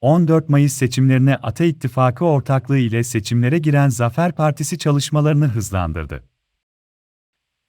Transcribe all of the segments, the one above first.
14 Mayıs seçimlerine Ata İttifakı ortaklığı ile seçimlere giren Zafer Partisi çalışmalarını hızlandırdı.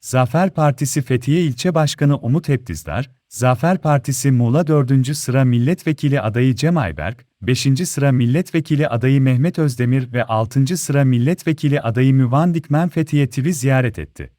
Zafer Partisi Fethiye İlçe Başkanı Umut Heptizdar, Zafer Partisi Muğla 4. sıra milletvekili adayı Cem Ayberk, 5. sıra milletvekili adayı Mehmet Özdemir ve 6. sıra milletvekili adayı Müvan Dikmen Fethiye TV ziyaret etti.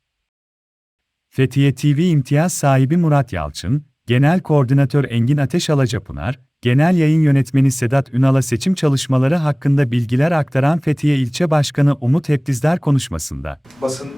Fethiye TV imtiyaz sahibi Murat Yalçın, Genel Koordinatör Engin Ateş Alacapınar, Genel Yayın Yönetmeni Sedat Ünal'a seçim çalışmaları hakkında bilgiler aktaran Fethiye İlçe Başkanı Umut Heptizdar konuşmasında. basın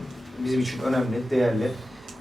bizim için önemli, değerli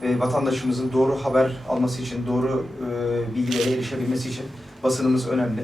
ve vatandaşımızın doğru haber alması için, doğru e, bilgilere erişebilmesi için basınımız önemli.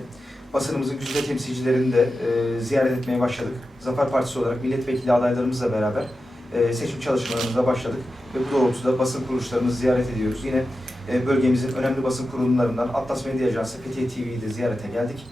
Basınımızın güzide temsilcilerini de e, ziyaret etmeye başladık. Zafer Partisi olarak milletvekili adaylarımızla beraber e, seçim çalışmalarımıza başladık ve bu doğrultuda basın kuruluşlarımızı ziyaret ediyoruz. Yine e, bölgemizin önemli basın kurumlarından Atlas Medya Ajansı Fethiye TV'yi ziyarete geldik.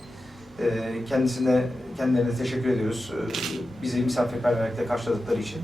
E, kendisine kendilerine teşekkür ediyoruz. E, bizi misafirperverlikle karşıladıkları için.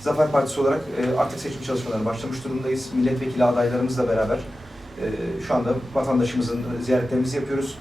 Zafer Partisi olarak e, artık seçim çalışmalarına başlamış durumdayız. Milletvekili adaylarımızla beraber e, şu anda vatandaşımızın ziyaretlerimizi yapıyoruz.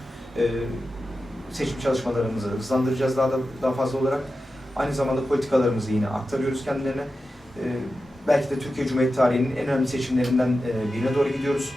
Seçim çalışmalarımızı hızlandıracağız daha da daha fazla olarak. Aynı zamanda politikalarımızı yine aktarıyoruz kendilerine. Belki de Türkiye Cumhuriyeti tarihinin en önemli seçimlerinden e, birine doğru gidiyoruz.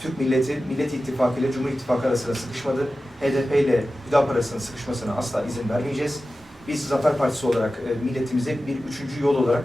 Türk milleti, Millet İttifakı ile Cumhur İttifakı arasında sıkışmadı. HDP ile Hüdap arasında sıkışmasına asla izin vermeyeceğiz. Biz Zafer Partisi olarak e, milletimize bir üçüncü yol olarak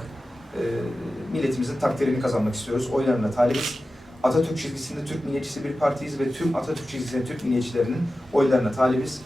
e, milletimizin takdirini kazanmak istiyoruz. Oylarına talibiz. Atatürk çizgisinde Türk milliyetçisi bir partiyiz ve tüm Atatürk çizgisinde Türk milliyetçilerinin oylarına talibiz.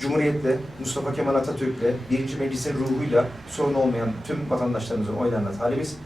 Cumhuriyetle, Mustafa Kemal Atatürk'le, birinci meclisin ruhuyla sorun olmayan tüm vatandaşlarımızın oylarına talibiz.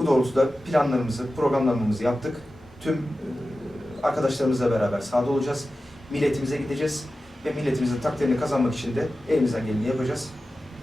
Bu doğrultuda planlarımızı, programlarımızı yaptık. Tüm e, arkadaşlarımızla beraber sahada olacağız. Milletimize gideceğiz ve milletimizin takdirini kazanmak için de elimizden geleni yapacağız.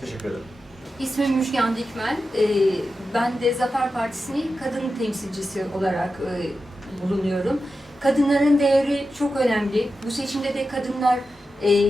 Teşekkür ederim. İsmim Müjgan Dikmen. Ee, Ben de Zafer Partisi'nin kadın temsilcisi olarak e, bulunuyorum. Kadınların değeri çok önemli. Bu seçimde de kadınlar e,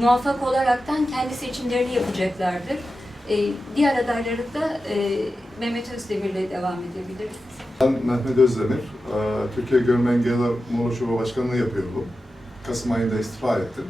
muvaffak olaraktan kendi seçimlerini yapacaklardır. E, diğer adayları da e, Mehmet Özdemir'le devam edebiliriz. Ben Mehmet Özdemir, Eee, Türkiye Görme Engelliler Muğla Başkanlığı yapıyordum. Kasım ayında istifa ettim.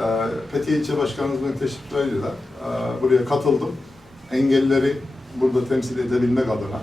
Eee, Fethiye İlçe Başkanımızın teşrifleriyle eee, buraya katıldım. Engellileri burada temsil edebilmek adına.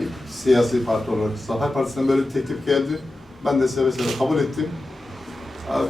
İlk siyasi parti olarak Zafer Partisi'nden böyle bir teklif geldi. Ben de seve seve kabul ettim.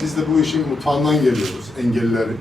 Biz de bu işin mutfağından geliyoruz, engellilerin.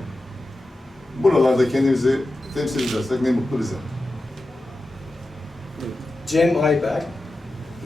Buralarda kendimizi temsil edersek ne mutlu bize. Cem Ayber,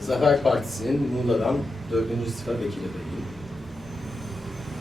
Zafer Partisi'nin Muğla'dan 4. sıra vekili adayıyım.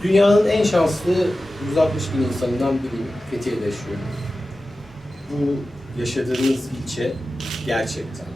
Dünyanın en şanslı 160 bin insanından biriyim. Fethiye'de yaşıyorum. Bu yaşadığınız ilçe gerçekten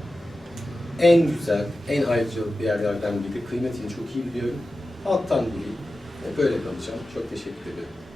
en güzel, en ayrıcalıklı yerlerden biri. Kıymetini çok iyi biliyorum. Halktan biriyim. Böyle kalacağım. Çok teşekkür ederim.